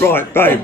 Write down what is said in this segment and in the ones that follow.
Right, babe.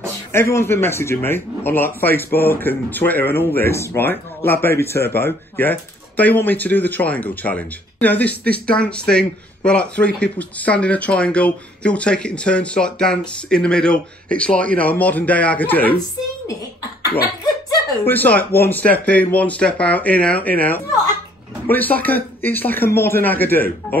Everyone's been messaging me on like Facebook and Twitter and all this, right? LadBaby Turbo, yeah. They want me to do the triangle challenge. You know, this this dance thing where like three people stand in a triangle, they all take it in turns to like dance in the middle. It's like, you know, a modern day agadoo. I've seen it. Right. Agadoo. Well, it's like one step in, one step out, in, out, in, out. No, Well, it's like a it's like a modern agadoo, all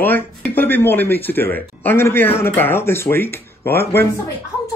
right? People have been wanting me to do it. I'm going to be out and about this week, right? When Sorry, hold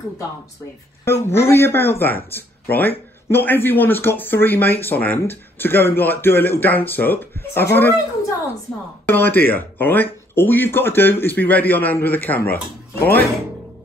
triangle dance with? don't worry about that, right? Not everyone has got three mates on hand to go and like do a little dance up. It's a I've had a, triangle dance, Mark. an idea, all right? All you've got to do is be ready on hand with a camera, all right?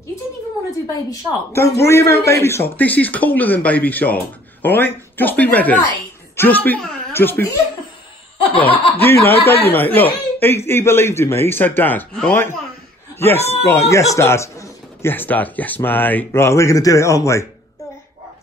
You didn't even want to do Baby Shark. What Don't worry about? Baby Shark. This is cooler than Baby Shark, all right? Just be What, with ready. mates? Just be, just be. Right, you know, don't you, mate? Look, he, he believed in me. He said, "Dad, all right? Yes, right, yes, Dad, yes, Dad, yes, mate. Right, we're going to do it, aren't we?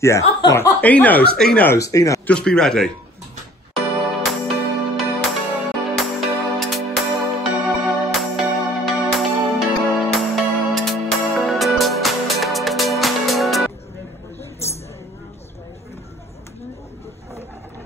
Yeah, right. He knows. He knows. He knows. Just be ready.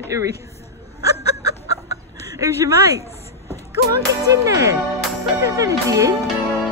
Here we go. Who's your mates? Go on, get in there. Put a bit of energy in.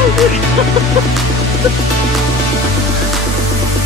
Oh, thanks, mate.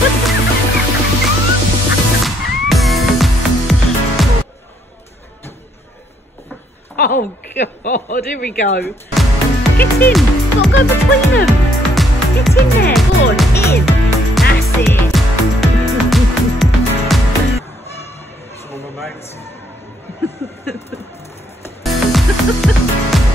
Oh God, here we go. Get in. Got to go between them. Get in there. Go on, in. That's it.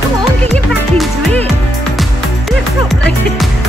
Come on, get your back into it. Do it properly.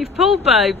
You've pulled, babe.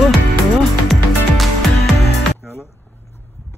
Oh,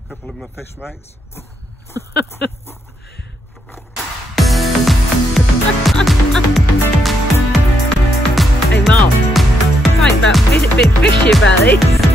couple of my fish mates. Hey, Mark. Something about a bit fishy about.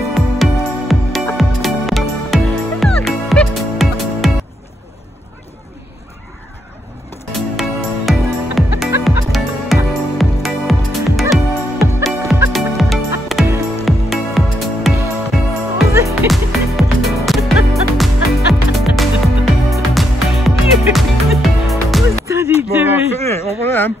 What's Daddy Well, doing? that's it. What one of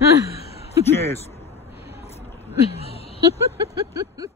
them? Cheers.